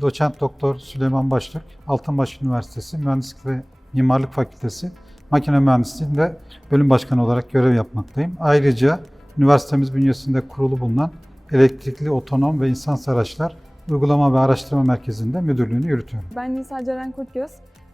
Doçent Doktor Süleyman Başlık, Altınbaş Üniversitesi Mühendislik ve Mimarlık Fakültesi Makine Mühendisliği'nde bölüm başkanı olarak görev yapmaktayım. Ayrıca üniversitemiz bünyesinde kurulu bulunan elektrikli, otonom ve insansız araçlar Uygulama ve Araştırma Merkezi'nde müdürlüğünü yürütüyorum. Ben Nisa Ceren Kurtgöz.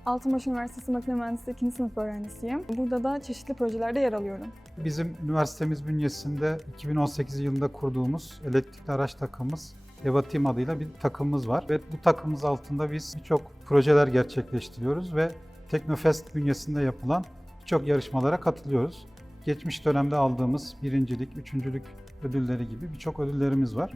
Altınbaş Üniversitesi Makine Mühendisliği 2. sınıf öğrencisiyim. Burada da çeşitli projelerde yer alıyorum. Bizim üniversitemiz bünyesinde 2018 yılında kurduğumuz elektrikli araç takımımız EVA Team adıyla bir takımımız var. Ve bu takımımız altında biz birçok projeler gerçekleştiriyoruz ve Teknofest bünyesinde yapılan birçok yarışmalara katılıyoruz. Geçmiş dönemde aldığımız birincilik, üçüncülük ödülleri gibi birçok ödüllerimiz var.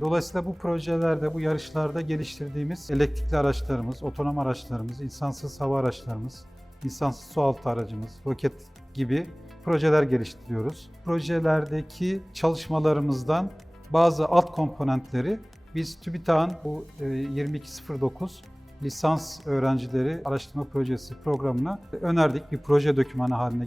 Dolayısıyla bu projelerde, bu yarışlarda geliştirdiğimiz elektrikli araçlarımız, otonom araçlarımız, insansız hava araçlarımız, insansız sualtı aracımız, roket gibi projeler geliştiriyoruz. Projelerdeki çalışmalarımızdan bazı alt komponentleri biz TÜBİTAK'ın bu e, 2209 lisans öğrencileri araştırma projesi programına önerdik. Bir proje dokümanı haline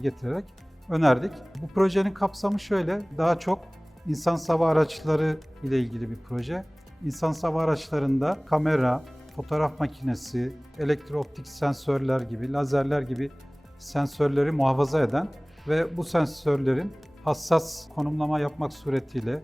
getirerek önerdik. Bu projenin kapsamı şöyle, daha çok insan hava araçları ile ilgili bir proje. İnsan hava araçlarında kamera, fotoğraf makinesi, elektrooptik sensörler gibi, lazerler gibi sensörleri muhafaza eden ve bu sensörlerin hassas konumlama yapmak suretiyle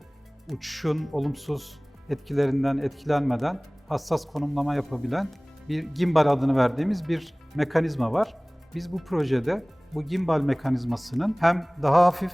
uçuşun olumsuz etkilerinden etkilenmeden hassas konumlama yapabilen bir gimbal adını verdiğimiz bir mekanizma var. Biz bu projede bu gimbal mekanizmasının hem daha hafif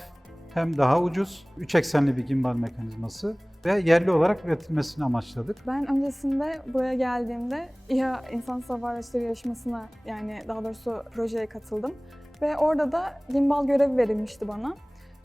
hem daha ucuz, üç eksenli bir gimbal mekanizması ve yerli olarak üretilmesini amaçladık. Ben öncesinde buraya geldiğimde İHA İnsan Hava Araçları yarışmasına yani daha doğrusu projeye katıldım. Ve orada da gimbal görevi verilmişti bana.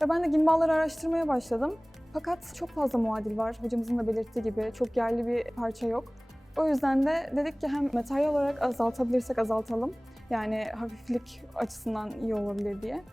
Ve ben de gimbalları araştırmaya başladım. Fakat çok fazla muadil var. Hocamızın da belirttiği gibi çok yerli bir parça yok. O yüzden de dedik ki hem materyal olarak azaltabilirsek azaltalım. Yani hafiflik açısından iyi olabilir diye.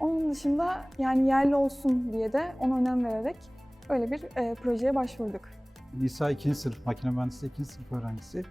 Onun dışında yani yerli olsun diye de ona önem vererek öyle bir e, projeye başvurduk. Nisa 2. sınıf, makine mühendisliği 2. sınıf öğrencisi.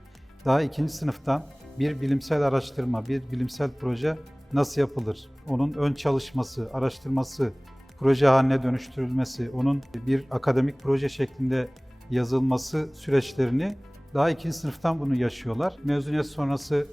Daha 2. sınıftan bir bilimsel araştırma, bir bilimsel proje nasıl yapılır? Onun ön çalışması, araştırması, proje haline dönüştürülmesi, onun bir akademik proje şeklinde yazılması süreçlerini daha 2. sınıftan bunu yaşıyorlar. Mezuniyet sonrası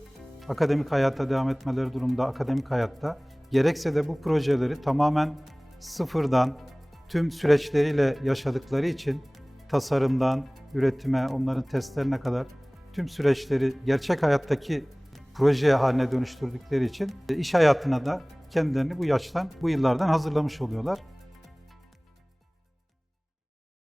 akademik hayata devam etmeleri durumunda akademik hayatta gerekse de bu projeleri tamamen sıfırdan tüm süreçleriyle yaşadıkları için tasarımdan üretime, onların testlerine kadar tüm süreçleri gerçek hayattaki proje haline dönüştürdükleri için iş hayatına da kendilerini bu yaştan, bu yıllardan hazırlamış oluyorlar.